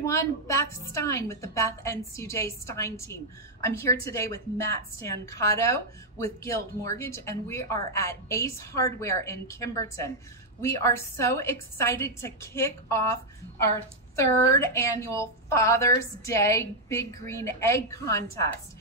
everyone, Beth Stein with the Beth and CJ Stein team. I'm here today with Matt Stancato with Guild Mortgage and we are at Ace Hardware in Kimberton. We are so excited to kick off our third annual Father's Day Big Green Egg Contest.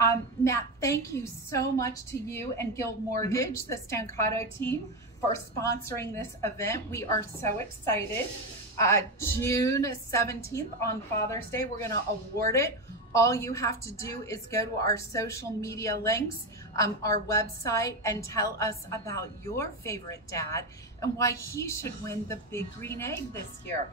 Um, Matt, thank you so much to you and Guild Mortgage, the Stancato team, for sponsoring this event. We are so excited. Uh, June 17th on Father's Day, we're gonna award it. All you have to do is go to our social media links, um, our website, and tell us about your favorite dad and why he should win the Big Green Egg this year.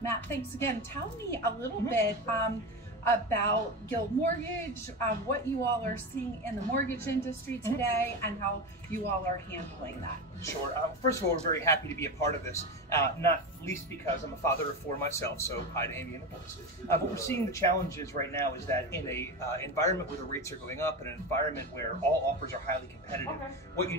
Matt, thanks again. Tell me a little mm -hmm. bit um, about Guild Mortgage, um, what you all are seeing in the mortgage industry mm-hmm. today, and how you all are handling that. Sure. Uh, first of all, we're very happy to be a part of this, uh, not least because I'm a father of four myself, so hi to Amy and the boys. Uh, but we're seeing the challenges right now is that in a uh, environment where the rates are going up, in an environment where all offers are highly competitive, okay. what you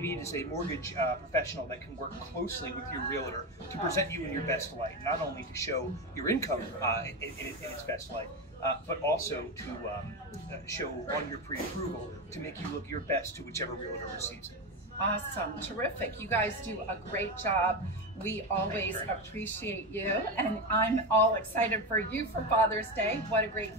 need is a mortgage uh, professional that can work closely with your realtor to present you in your best light, not only to show your income uh, in, in, in its best light, uh, but also to um, uh, show on your pre-approval to make you look your best to whichever realtor receives it. Awesome, terrific. You guys do a great job. We always appreciate you, and I'm all excited for you for Father's Day. What a great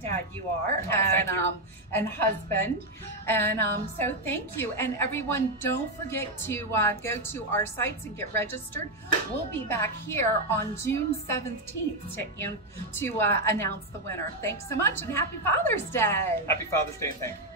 dad you are, oh, and you. um, and husband, and um, so thank you. And everyone, don't forget to uh, go to our sites and get registered. We'll be back here on June 17th to to uh, announce the winner. Thanks so much, and happy Father's Day. Happy Father's Day, and thank you.